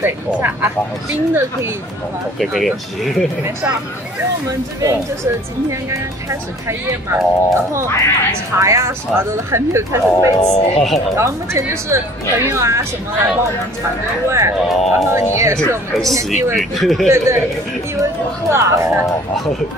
水，等一下啊，冰的可以吗？可以可以可以。没事儿，因为我们这边就是今天刚刚开始开业嘛，哦然后茶呀什么的还没有开始备齐，哦然后目前就是朋友啊什么来帮我们传个味，哦然后你也是我们今天第一位，对对，第一位顾客啊。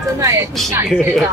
真的也挺感谢的。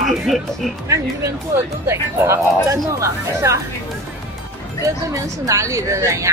那你这边做的都等于啊哦，端弄了，没事儿。哥这边是哪里的人呀？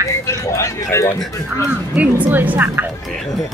台湾。嗯，给你做一下。OK。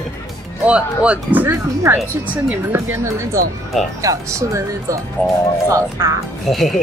我我其实挺想去吃你们那边的那种啊港式的那种哦。早茶，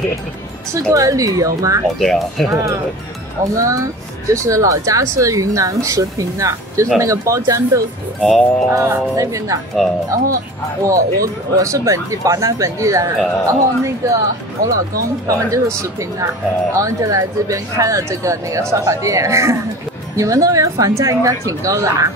是过来旅游吗？哦，对啊。嗯，我们就是老家是云南石屏的，就是那个包浆豆腐啊哦。那边的。呃。然后我我我是本地华南本地人，啊然后那个我老公他们就是石屏的，啊然后就来这边开了这个那个烧烤店。你们那边房价应该挺高的啊？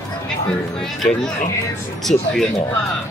嗯，跟这边哦，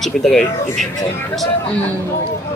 这边大概一平方多少？嗯，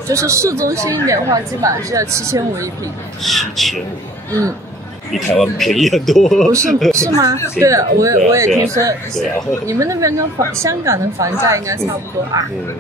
就是市中心一点的话，基本上是要七千五一平。七千五，嗯，比台湾便宜很多。不是是吗？对，我也我也听说对啊。你们那边跟房香港的房价应该差不多啊？嗯，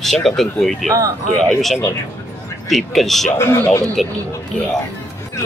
香港更贵一点嗯，对啊，因为香港地更小，然后人更多，对啊。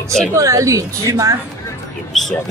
是过来旅居吗？也不算，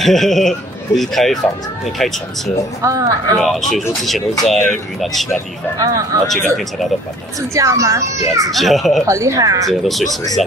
我是开房子，那开船车，嗯对啊，嗯，所以说之前都在云南其他地方，嗯嗯然后前两天才来到板南，自驾吗？对啊，自驾，好厉害啊！之前都睡车上。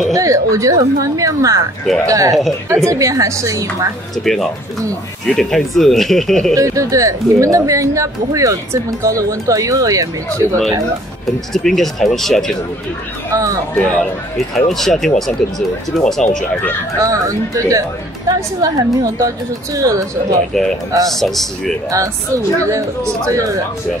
对，我觉得很方便嘛。对啊对，那这边还适应吗？这边哦，嗯，有点太热。对对对，你们那边应该不会有这么高的温度，因为我也没去过台湾们。嗯这边应该是台湾夏天的温度，嗯，对啊，诶，台湾夏天晚上更热，这边晚上我觉得还凉，嗯嗯，对对，但现在还没有到就是最热的时候对，。应该三四月吧，嗯，四五月是最热的。对啊，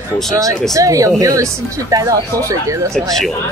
泼水呃节的，时候。这有没有兴趣待到泼水节的时候太？久了？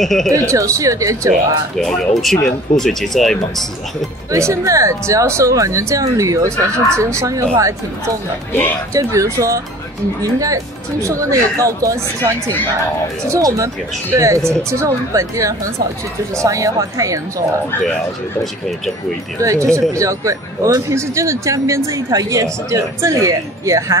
对，久是有点久对啊啊，。对啊，有。我去年泼水节在芒市啊。因为现在只要是我感觉这样旅游城市，其实商业化还挺重的。对啊就比如说，你你应该听说过那个高庄西双景吧？其实我们对，其其实我们本地人很少去，就是商业化太严重了哦。，对啊，而且东西可能也比较贵一点。对，就是比较贵。我们平时就是江边这一条夜市，就这里也还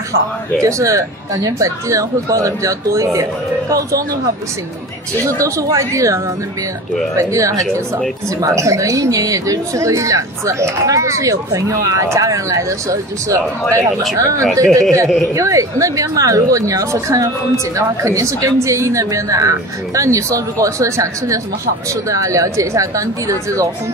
好，就是感觉本地人会逛的比较多一点。高庄的话不行，其实都是外地人了，那边本地人还挺少。自己嘛，可能一年也就去个一两次，那都是有朋友啊、家人来的时候，就是带他们。嗯，对对对，因为那边嘛，如果你要说看看风景的话，肯定是更建议那边的啊。但你说如果说想吃点什么好吃的啊，了解一下当地的这种风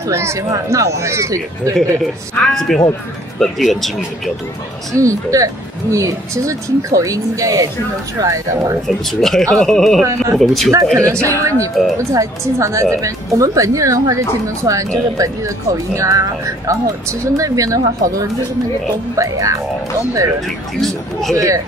土人情的话，那我还是推对对。这边话，本地人经营的比较多嘛。嗯，对你其实听口音应该也听得出来的。我分不出来，哦，分不出来吗我分不出来。那可能是因为你呃不才经常在这边。我们本地人的话就听得出来，就是本地的口音啊。然后其实那边的话，好多人就是那个东北啊，东北人。听听说过。对。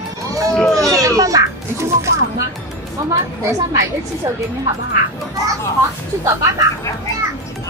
爸爸，你去妈妈好吗？妈妈，等一下买一个气球给你好不好？好，去找爸爸。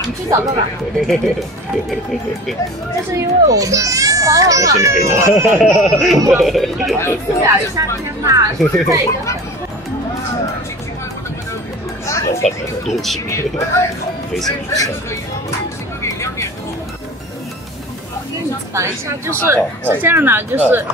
你去找爸爸。就是因为我们华人我先陪嘛，我。是啊，夏天嘛，是在一个很老板很多情，非常友善。跟你谈一下，就是是这样的，就是。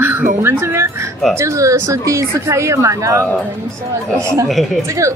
我们这边就是是第一次开业嘛，刚刚我跟你说了，就是这个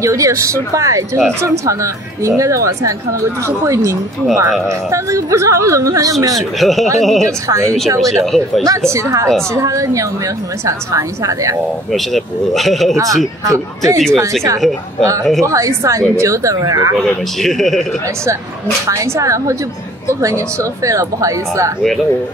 有点失败，就是正常的，你应该在网上也看到过，就是会凝固嘛，但这个不知道为什么它就没有，然后你就尝一下味道。那其他其他的你有没有什么想尝一下的呀？哦，没有，现在不饿，我只好，那你尝一下。啊，不好意思啊，你久等了啊，没关系，没事，你尝一下，然后就不和你收费了，不好意思啊。我那我。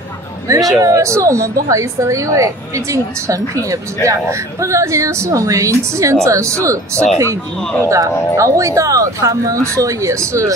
没有，是我们不好意思了，因为毕竟成品也不是这样。不知道今天是什么原因，之前整是是可以凝固的，然后味道他们说也是，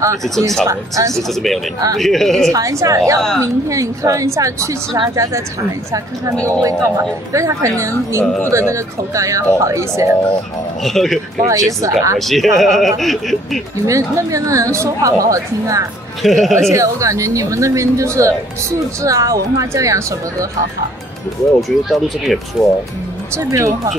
啊，你尝，嗯，这是没有凝固。啊，你尝一下，要不明天你看一下，去其他家再尝一下，看看那个味道嘛，因为它可能凝固的那个口感要好一些。哦，好，不好意思啊，你们那边的人说话好好听啊。而且我感觉你们那边就是素质啊、文化教养什么都好好。我我觉得大陆这边也不错啊。嗯，这边的话，就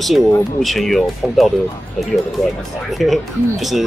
是我目前有碰到的朋友的话，嗯，就是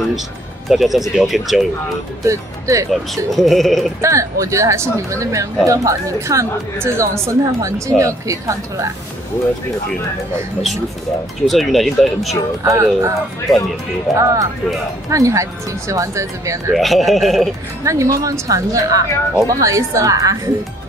大家这样子聊天交流，对对，还不错。但我觉得还是你们那边更好，你看这种生态环境就可以看出来。不过这边我觉得蛮蛮舒服的，就在云南已经待很久了，待了半年多吧。啊，对啊。那你还挺喜欢在这边的。对啊。那你慢慢尝着啊，不好意思了啊，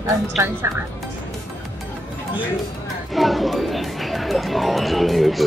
那你尝一下。这边有一个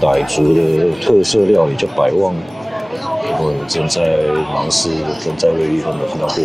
傣族的特色料理叫百旺，我正在忙事，正在位有没有看到过？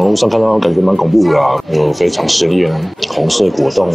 网络上看到感觉蛮恐怖的啊，有非常鲜艳红色果冻，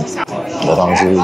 那当然是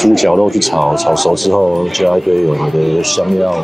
猪脚肉去炒，炒熟之后加一堆有的香料、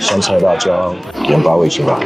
香菜、辣椒、盐巴、味精吧，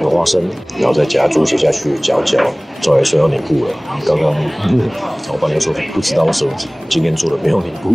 有花生，然后再加猪血下去搅搅，做来说要凝固了。刚刚 老板娘说不知道为什么今天做的没有凝固，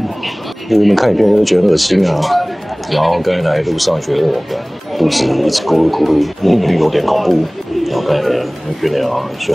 因为你们看影片就觉得恶心啊，然后刚才来路上觉得我肚子一直咕噜咕噜，有点恐怖。OK，那边啊，就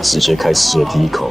直接开吃了第一口，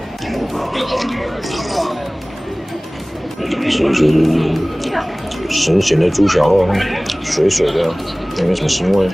就是咸咸的猪脚肉，水水的，也没什么腥味，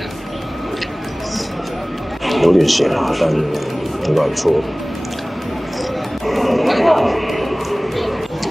有点咸啊，但应该不错。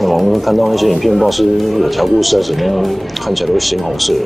网上看到那些影片，不知道是有调过色怎么样，看起来都是鲜红色的，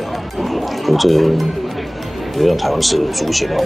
或者有点台湾式的猪血那种。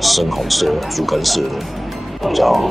深红色、猪肝色的比较好。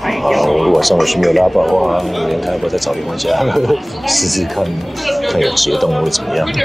我如果上回去没有拉爆的话，明天看要不要再找地方加试试看，看有结冻会怎么样。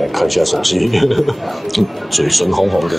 来看一下手机，嘴唇红红的。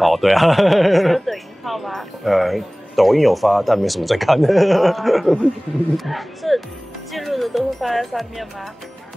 哦，对啊。有抖音号吗？呃，抖音有发，但没什么在看。是记录的都会发在上面吗？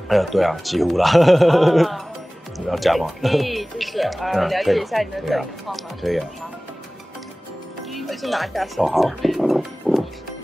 呃，对啊，几乎啦。你要加吗？可以，就是呃，了解一下你的抖音号吗？可以啊。我去拿一下手。哦，好。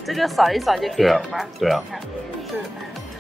这个扫一扫就可以了吗？对啊。是。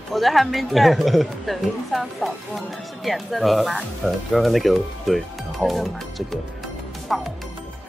我都还没在 抖音上扫过呢，是点这里吗？呃，刚刚那个对，然后这个。好，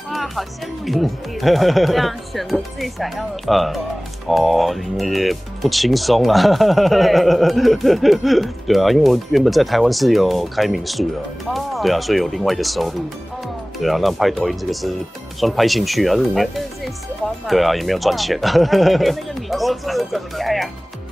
哇，好羡慕你 可以这样选择自己想要的生活。哦，也不轻松啊。对。对啊，因为我原本在台湾是有开民宿的。哦。对啊，所以有另外一个收入。哦。对啊，那拍抖音这个是算拍兴趣啊，是没有，就是自己喜欢嘛。对啊，也没有赚钱。那那个民宿做的怎么样呀？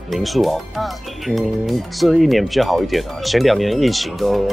民宿哦，嗯。嗯，这一年比较好一点啊，前两年疫情都，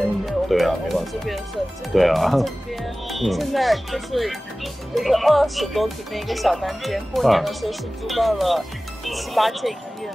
对啊，没办法。这边是，对啊，这边现在就是就是二十多平的一个小单间，过年的时候是租到了七八千一个月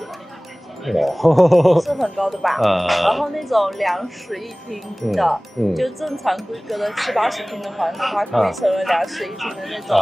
哇，是很高的吧？嗯。然后那种两室一厅的，就正常规格的七八十平的房子，它可以成了两室一厅的那种，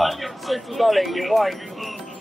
是租到了一万一。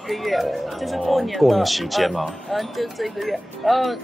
个月就是过年过年期间吗？嗯，就这一个月，然后，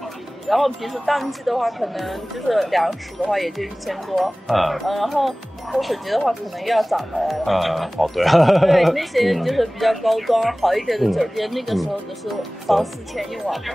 然后平时淡季的话，可能就是粮食的话也就一千多，嗯，嗯，然后泼水节的话，可能又要涨了，嗯，哦对，对，那些就是比较高端好一点的酒店，那个时候都是三四千一晚的，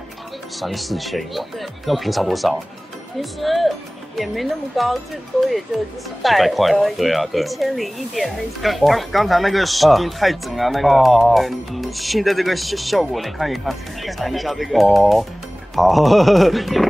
三四千一晚，对，那平常多少？平时。也没那么高，最多也就几百块，对啊，对，一千零一点那些。刚刚刚才那个视频太整了，那个，现在这个效效果你看一看，尝一下这个。哦，好，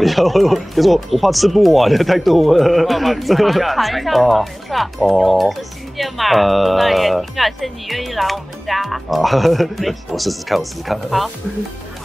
然后可是我我怕吃不完，太多了。尝一下，尝一下，没事。哦，是新店嘛，那也挺感谢你愿意来我们家。啊，我试试看，我试试看。好。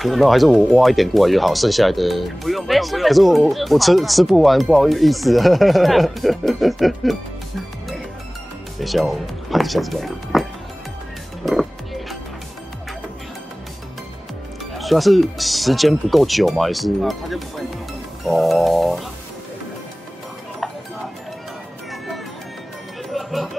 那还是我挖一点过来就好，剩下来的不用不用不用。可是我我吃吃不完，不好意思。等一下，我拍一下这个。主要是时间不够久吗？还是？哦。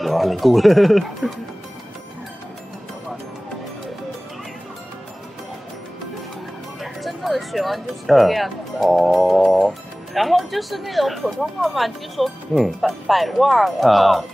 有啊，你过了。选完就是这个样子。哦。然后就是那种普通话嘛，就说嗯百百万，然后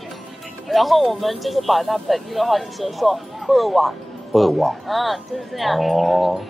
然后我们就是把那本地的话就是说二万，二万，嗯，就是这样。哦，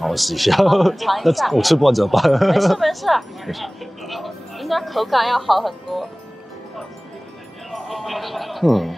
好，我试一下，尝一下。我吃不完怎么办？没事没事，应该口感要好很多。嗯。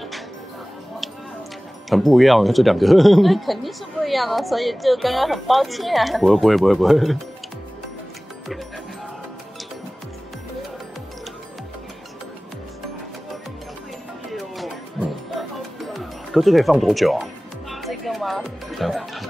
很不一样，这两个。那肯定是不一样的，所以就刚刚很抱歉。不会不会不会不会。嗯，可这可以放多久啊？这个吗？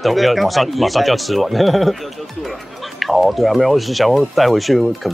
等要马上马上就要吃完。就就做了。哦，对啊，没有，我是想要带回去，可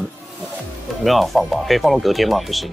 没办法放吧？可以放到隔天吗？不行。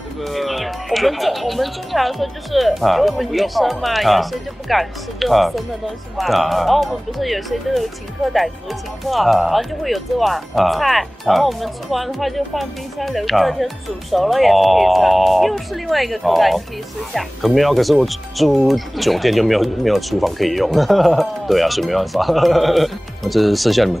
我们正我们正常来说就是，因为我们女生嘛，有些就不敢吃这种生的东西嘛。然后我们不是有些就是请客傣族请客，然后就会有这碗菜，然后我们吃不完的话就放冰箱留着，就煮熟了也是可以吃，又是另外一个口感，你可以试一下。可没有，可是我住酒店就没有没有厨房可以用，对啊，所以没办法。那这剩下你们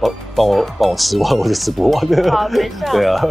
帮帮我帮我吃完，我就吃不完了。好，没事。对啊。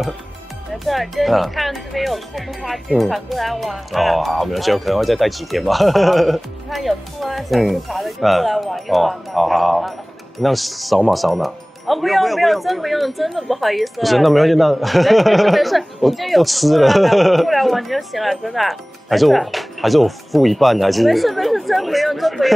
是，就是你看这边有空的话，经常过来玩。哦，好，没有系，我可能会再待几天吧。你看有空啊、想吃啥的，就过来玩一玩哦。好好好，那扫码扫码。哦，不用不用，真不用，真的不好意思。不是，那没关系，那没事没事，我就有吃了，过来玩就行了，真的。还是我还是我付一半，还是？没事没事，真不用真不用，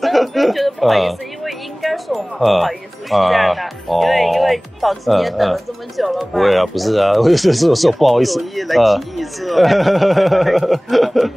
真的不用觉得不好意思，因为应该是我们不好意思是这样的，因为因为保持你也等了这么久了嘛。不会啊，不是啊，我是我是我不好意思。来提一次。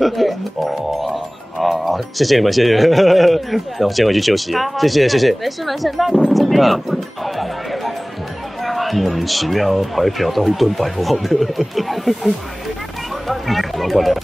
对。哦，好，谢谢你们，谢谢。那我先回去休息，谢谢谢谢。没事没事，那你们这边有空就好。莫名其妙白嫖到一顿白花的。老板娘。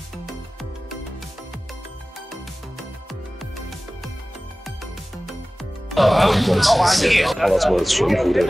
看到这么淳朴的，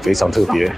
非常特别。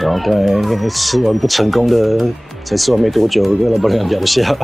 然后刚才吃完不成功的，才吃完没多久，跟老板娘聊下，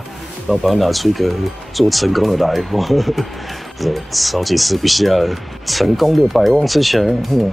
老板拿出一个做成功的来，这超级吃不下。成功的百旺吃起来，嗯，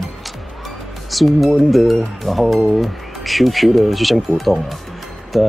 是温的，然后。Q Q 的就像果冻啊，但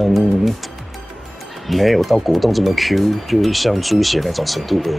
没有到果冻这么 Q，就像猪血那种程度的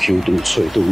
Q 度、脆度，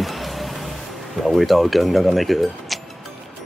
然后味道跟刚刚那个，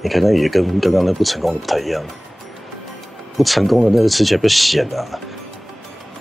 你可能也跟刚刚那不成功的不太一样。不成功的那个吃起来不咸啊，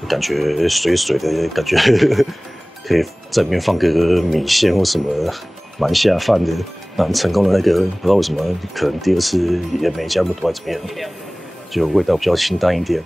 感觉水水的感觉，可以在里面放个米线或什么，蛮下饭的。那成功的那个不知道为什么，可能第二次也没加那么多，还怎么样？就味道比较清淡一点，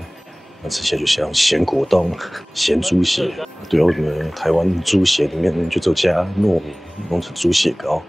那吃起来就像咸果冻、咸猪血。对啊，我们台湾猪血里面就只加糯米弄成猪血糕，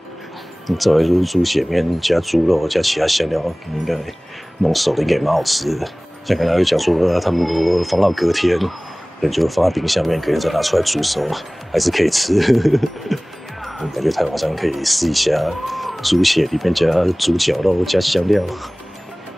你照来说猪血面加猪肉加其他香料，应该弄熟的应该蛮好吃的。像刚才有讲说，他们如果放到隔天，可能就放在冰箱面，隔天再拿出来煮熟，还是可以吃。感觉台湾上可以试一下猪血里面加猪脚肉加香料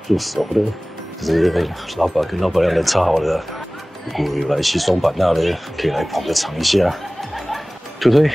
做熟的。是老板跟老板娘人超好了，如果有来西双版纳的，可以来捧个场一下，对不对？